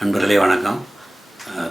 நண்பர்களே வணக்கம்.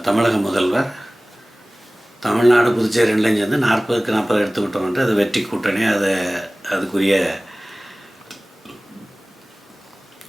தமிழக முதல்வர் தமிழ்நாடு புதுச்சேரி ரெண்டுலையும் சேர்ந்து நாற்பதுக்கு நாற்பது எடுத்துக்கிட்டோம்ன்ட்டு அது வெற்றி கூட்டணி அது அதுக்குரிய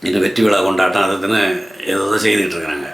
இது வெற்றி விழா கொண்டாட்டம் அது இதுன்னு ஏதோ செய்துக்கிட்டு இருக்கிறாங்க.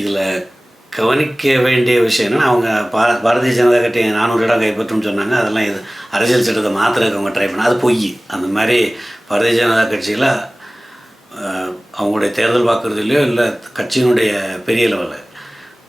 இதில் கவனிக்க வேண்டிய விஷயம்னா அவங்க பா பாரதிய ஜனதா கட்சி நானூறு இடம் கைப்பற்றும்னு சொன்னாங்க. அதெல்லாம் இது அரசியல் சட்டத்தை மாத்திரக்கு அவங்க ட்ரை பண்ணால் அது பொய். அந்த மாதிரி பாரதிய ஜனதா கட்சியில் அவங்களுடைய தேர்தல் பார்க்குறதுலையோ இல்லை கட்சியினுடைய பெரிய லெவலில்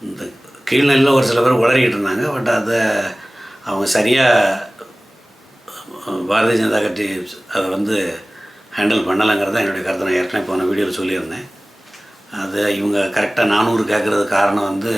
இந்த கீழ்நிலையில் ஒரு சில பேர் உளறிக்கிட்டு இருந்தாங்க. பட் அதை அவங்க சரியாக பாரதிய ஜனதா கட்சி அதை வந்து ஹேண்டில் பண்ணலைங்கிறத என்னுடைய கருத்தை நான் ஏற்கனவே போன வீடியோவில் சொல்லியிருந்தேன். அது இவங்க கரெக்டாக நானூறு கேட்குறது காரணம் வந்து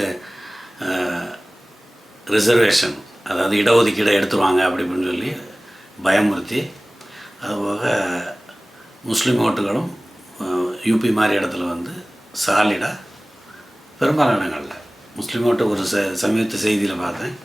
ரிசர்வேஷன் அதாவது இடஒதுக்கீடை எடுத்துருவாங்க அப்படி அப்படின்னு சொல்லி பயமுறுத்தி அதுபோக முஸ்லீம் ஓட்டுகளும் யூபி மாதிரி இடத்துல வந்து சாலிடாக பெரும்பாலான இடங்களில் முஸ்லீம் ஓட்டு ஒரு ச சமீபத்த செய்தியில் பார்த்தேன்.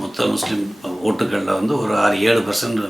மொத்த முஸ்லீம் ஓட்டுகளில் வந்து ஒரு ஆறு ஏழு பர்சன்ட்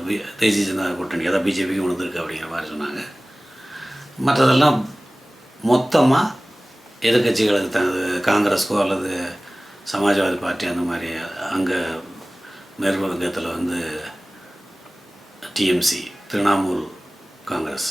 தேசிய ஜனதா கூட்டணி. அதாவது பிஜேபிக்கு வந்திருக்கு அப்படிங்கிற மாதிரி சொன்னாங்க. மற்றதெல்லாம் மொத்தமாக எதிர்க்கட்சிகளுக்கு தனது காங்கிரஸ்க்கோ அல்லது சமாஜ்வாதி பார்ட்டி அந்த மாதிரி அங்கே மேற்கு வங்கத்தில் வந்து டிஎம்சி திரிணாமுல் காங்கிரஸ்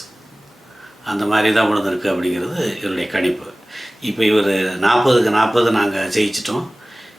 அந்த மாதிரி தான் விழுந்திருக்கு அப்படிங்கிறது இவருடைய கணிப்பு. இப்போ இவர் நாற்பதுக்கு நாற்பது நாங்கள் ஜெயிச்சிட்டோம்.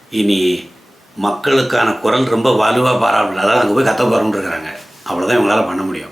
இனி மக்களுக்கான குரல் ரொம்ப வலுவாக பாராட்டல அதாவது அங்கே போய் கத்த போகிறோம்னு இருக்கிறாங்க. அவ்வளோதான் இவங்களால் பண்ண முடியும்.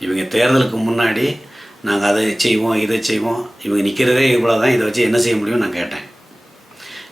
இவங்க தேர்தலுக்கு முன்னாடி நாங்கள் அதை செய்வோம் இதை செய்வோம். இவங்க நிற்கிறதே இவ்வளோ தான் இதை வச்சு என்ன செய்ய முடியும்னு நான் கேட்டேன்.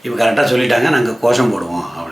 இப்போ கரெக்டாக சொல்லிட்டாங்க நாங்கள் கோஷம் போடுவோம் அப்படின்னு.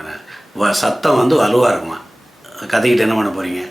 வ- சத்தம் வந்து வலுவாக இருக்குமா? கதைக்கிட்டு என்ன பண்ண போகிறீங்க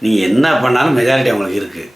நீங்கள் என்ன பண்ணாலும் மெஜாரிட்டி அவங்களுக்கு இருக்குது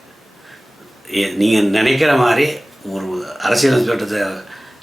நீங்கள் நினைக்கிற மாதிரி ஒரு அரசியல் சட்டத்தை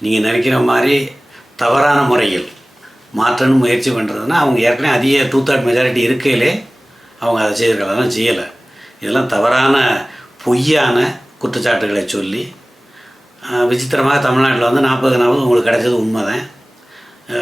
நீங்கள் நினைக்கிற மாதிரி தவறான முறையில் மாற்றணும் முயற்சி பண்ணுறதுன்னா அவங்க ஏற்கனவே அதிக டூ தேர்ட் மெஜாரிட்டி இருக்கையிலே அவங்க அதை செய்திருக்கலாம் அதெல்லாம் செய்யலை. இதெல்லாம் தவறான பொய்யான குற்றச்சாட்டுகளை சொல்லி விசித்திரமாக தமிழ்நாட்டில் வந்து நாற்பது நாற்பது உங்களுக்கு கிடைச்சது உண்மை தான்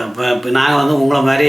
இப்போ இப்போ நாங்கள் வந்து உங்களை மாதிரி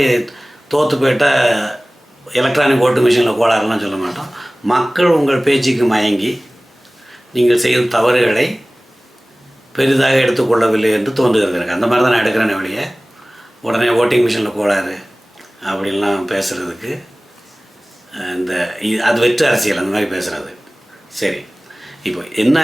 தோற்று போயிட்ட எலக்ட்ரானிக் ஓட்டு மிஷினில் கோளாறுலாம் சொல்ல மாட்டோம். மக்கள் உங்கள் பேச்சுக்கு மயங்கி நீங்கள் செய்யும் தவறுகளை பெரிதாக எடுத்துக்கொள்ளவில்லை என்று தோன்றுகிறது. எனக்கு அந்த மாதிரி தான் நான் எடுக்கிறேனே வழிய உடனே ஓட்டிங் மிஷினில் கோளாறு அப்படின்லாம் பேசுகிறதுக்கு இந்த அது வெற்று அரசியல் அந்த மாதிரி பேசுகிறது சரி இப்போ என்ன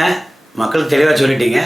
மக்களுக்கு தெளிவாக சொல்லிட்டீங்க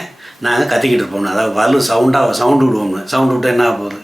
நாங்கள் கத்திக்கிட்டு இருப்போம்னு அதாவது வலு சவுண்டாக சவுண்டு விடுவோம்னு. சவுண்டு விட்டு என்ன ஆக போகுது?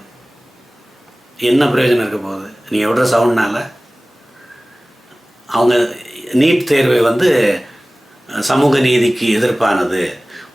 என்ன பிரயோஜனம் இருக்க போகுது? நீங்கள் விடுற சவுண்ட்னால அவங்க நீட் தேர்வை வந்து சமூக நீதிக்கு எதிர்ப்பானது.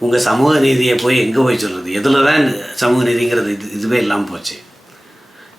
உங்கள் சமூக நீதியை போய் எங்கே போய் சொல்கிறது எதில் தான் சமூக நீதிங்கிறது இது இதுவே இல்லாமல் போச்சு.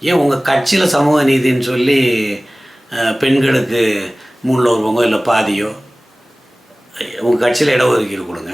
ஏன் உங்கள் கட்சியில் சமூக நீதின்னு சொல்லி பெண்களுக்கு மூணில் ஒரு பங்கோ இல்லை பாதியோ உங்கள் கட்சியில் இடஒதுக்கீடு கொடுங்க.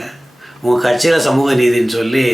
உங்கள் கட்சியில் சமூக நீதின்னு சொல்லி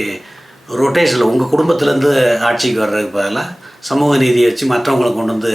ரொட்டேஷனில் உங்கள் குடும்பத்துலேருந்து ஆட்சிக்கு வர்றதுக்கு பதிலாக சமூக நீதியை வச்சு மற்றவங்களை கொண்டு வந்து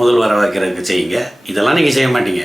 முதல்வர வைக்கிறதுக்கு செய்யுங்க. இதெல்லாம் நீங்கள் செய்ய மாட்டீங்க.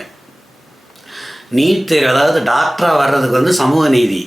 நீட் தேர்வு அதாவது டாக்டராக வர்றதுக்கு வந்து சமூக நீதி.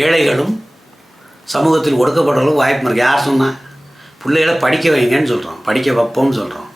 ஏழைகளும் சமூகத்தில் ஒடுக்கப்படலும் வாய்ப்பு இருக்குது யார் சொன்னால் பிள்ளைகளை படிக்க வைங்கன்னு சொல்கிறோம் படிக்க வைப்போம்னு சொல்கிறோம்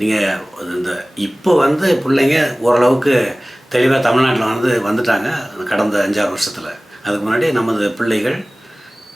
நீங்கள் இந்த இப்போ வந்து பிள்ளைங்க ஓரளவுக்கு தெளிவாக தமிழ்நாட்டில் வந்து வந்துட்டாங்க. கடந்த அஞ்சாறு வருஷத்தில். அதுக்கு முன்னாடி நமது பிள்ளைகள்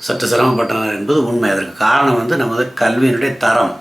சற்று சிரமப்பட்டனர் என்பது உண்மை. அதற்கு காரணம் வந்து நமது கல்வியினுடைய தரம்.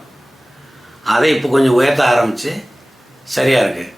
அதை இப்போ கொஞ்சம் உயர்த்த ஆரம்பித்து சரியாக இருக்குது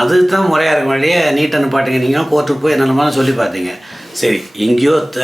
அதுதான் முறையாக இருக்க வழியே நீட்டன்னு பாட்டுங்க. நீங்களும் கோர்ட்டுக்கு போய் என்னென்னமாலும் சொல்லி பார்த்தீங்க சரி எங்கேயோ த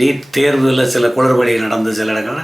நீட் தேர்வில் சில குளறுபடிகள் நடந்து சில இடங்கள்ல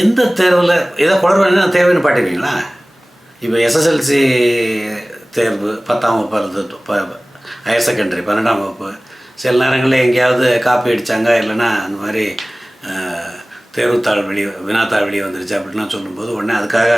எந்த தேர்வில் ஏதோ குளறுபடினா தேவைன்னு பாட்டுவீங்களா இப்போ எஸ்எஸ்எல்சி தேர்வு பத்தாம் வகுப்பு அல்லது ஹையர் செகண்டரி பன்னெண்டாம் வகுப்பு. சில நேரங்களில் எங்கேயாவது காப்பி அடித்தாங்க இல்லைன்னா அந்த மாதிரி தேர்வுத்தாள் வெளியே வினாத்தாள் வெளியே வந்துருச்சு அப்படின்லாம் சொல்லும்போது உடனே அதுக்காக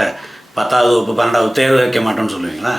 பத்தாவது வகுப்பு பன்னெண்டாவது தேர்வு வைக்க மாட்டோம்னு சொல்லுவீங்களா?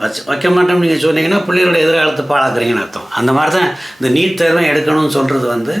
வச்சு வைக்க மாட்டோம்னு நீங்கள் சொன்னீங்கன்னா பிள்ளைகளோட எதிர்காலத்தை பாழாக்குறீங்கன்னு அர்த்தம். அந்த மாதிரி தான் இந்த நீட் தேர்வை எடுக்கணும்னு சொல்கிறது வந்து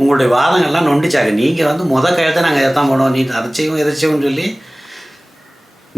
உங்களுடைய வாதங்கள்லாம் நொண்டிச்சாங்க. நீங்கள் வந்து முத கையத்தை நாங்கள் எதான் பண்ணுவோம் நீட் அதை செய்வோம் எதை செய்வோம்னு சொல்லி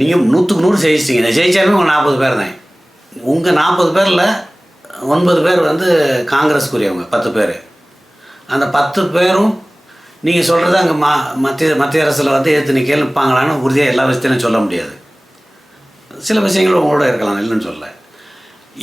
நீங்கள் நூற்றுக்கு நூறு ஜெயிச்சிட்டீங்க. ஜெயிச்சாலுமே உங்கள் நாற்பது பேர் தான். உங்கள் நாற்பது பேரில் ஒன்பது பேர் வந்து காங்கிரஸ்க்குரியவங்க பத்து பேர். அந்த பத்து பேரும் நீங்கள் சொல்கிறது அங்கே மா மத்திய மத்திய அரசில் வந்து ஏற்று நிற்க நிற்பாங்களான்னு உறுதியாக எல்லா விஷயத்தையும் சொல்ல முடியாது. சில விஷயங்கள் உங்களோட இருக்கலாம் இல்லைன்னு சொல்ல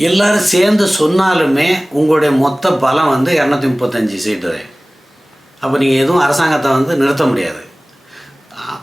எல்லாரும் சேர்ந்து சொன்னாலுமே உங்களுடைய மொத்த பலம் வந்து இரநூத்தி முப்பத்தஞ்சு சீட்டு அப்போ நீங்கள் எதுவும் அரசாங்கத்தை வந்து நிறுத்த முடியாது.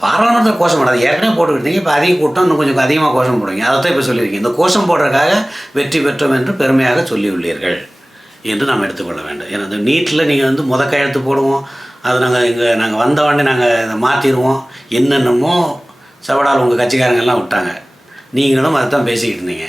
பாராளுமன்றத்தில் கோஷம் போடாது. ஏற்கனவே போட்டுக்கிட்டீங்க இப்போ அதிக கூட்டம் இன்னும் கொஞ்சம் அதிகமாக கோஷம் போடுவீங்க அதை தான் இப்போ சொல்லியிருக்கீங்க. இந்த கோஷம் போடுறதுக்காக வெற்றி பெற்றோம் என்று பெருமையாக சொல்லியுள்ளீர்கள் என்று நாம் எடுத்துக்கொள்ள வேண்டும். ஏன்னா இந்த நீட்டில் நீங்கள் வந்து முத கையெழுத்து போடுவோம். அது நாங்கள் இங்கே நாங்கள் வந்த உடனே நாங்கள் இதை மாற்றிடுவோம் என்னென்னமோ சவடால் உங்கள் கட்சிக்காரங்கெல்லாம் விட்டாங்க. நீங்களும் அதை தான் பேசிக்கிட்டு இருந்தீங்க.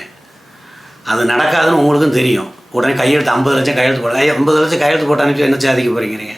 அது நடக்காதுன்னு உங்களுக்கும் தெரியும். உடனே கையெழுத்து ஐம்பது லட்சம் கையெழுத்து போட ஐம்பது லட்சம் கையெழுத்து போட்டு என்ன சாதிக்க போகிறீங்க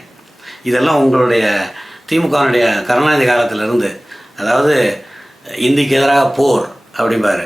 இதெல்லாம் உங்களுடைய திமுகவினுடைய கருணாநிதி காலத்திலிருந்து அதாவது இந்திக்கு எதிராக போர் அப்படிம்பார்.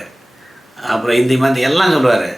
அப்புறம் இந்தி மந்தி எல்லாம் சொல்லுவார்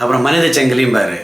அப்புறம் மனித சங்கிலிம்பார்.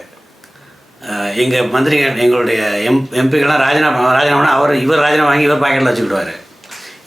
எங்கள் மந்திரிகள் எங்களுடைய எம் எம்பிக்கெல்லாம் ராஜினாமா ராஜினாமா அவர் இவர் ராஜினாமா வாங்கி இவர் பாக்கெட்டில் வச்சுக்கிடுவார்.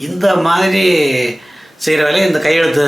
இந்த மாதிரி செய்கிற வேலையை இந்த கையெழுத்து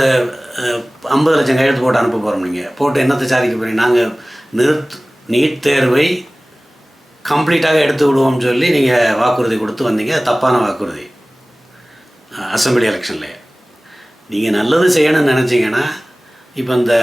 ஐம்பது லட்சம் கையெழுத்து போட்டு அனுப்ப போகிறோம் நீங்கள் போட்டு என்னத்தை சாதிக்க போகிறீங்க நாங்கள் நிறுத் நீட் தேர்வை கம்ப்ளீட்டாக எடுத்து விடுவோம்னு சொல்லி நீங்கள் வாக்குறுதி கொடுத்து வந்தீங்க. தப்பான வாக்குறுதி. அசம்பிளி அசெம்பிளி எலெக்ஷனில் நீங்கள் நல்லது செய்யணும்னு நினச்சிங்கன்னா இப்போ இந்த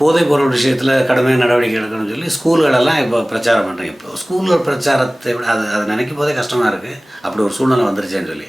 போதைப் பொருள் விஷயத்தில் கடுமையான நடவடிக்கை எடுக்கணும்னு சொல்லி ஸ்கூல்களெல்லாம் இப்போ பிரச்சாரம் பண்ணுறீங்க இப்போ ஸ்கூல்கள் பிரச்சாரத்தை விட அது அதை நினைக்கும் போதே கஷ்டமாக இருக்குது அப்படி ஒரு சூழ்நிலை வந்துருச்சேன்னு சொல்லி.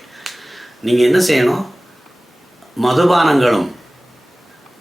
நீங்கள் என்ன செய்யணும்? மதுபானங்களும்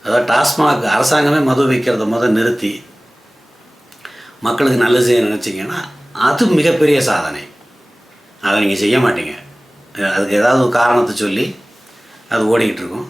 அதாவது டாஸ்மாக் அரசாங்கமே மது விற்கிறத முதல் நிறுத்தி மக்களுக்கு நல்லது செய்ய நினச்சிங்கன்னா அது மிகப்பெரிய சாதனை. அதை நீங்கள் செய்ய மாட்டீங்க. அதுக்கு ஏதாவது ஒரு காரணத்தை சொல்லி அது ஓடிக்கிட்டு இருக்கும்.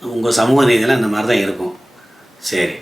உங்கள் சமூக நீதியில் இந்த மாதிரி தான் இருக்கும். சரி.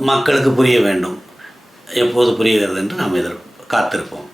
மக்களுக்கு புரிய வேண்டும். எப்போது புரிகிறது என்று நாம் எதிர் காத்திருப்போம்.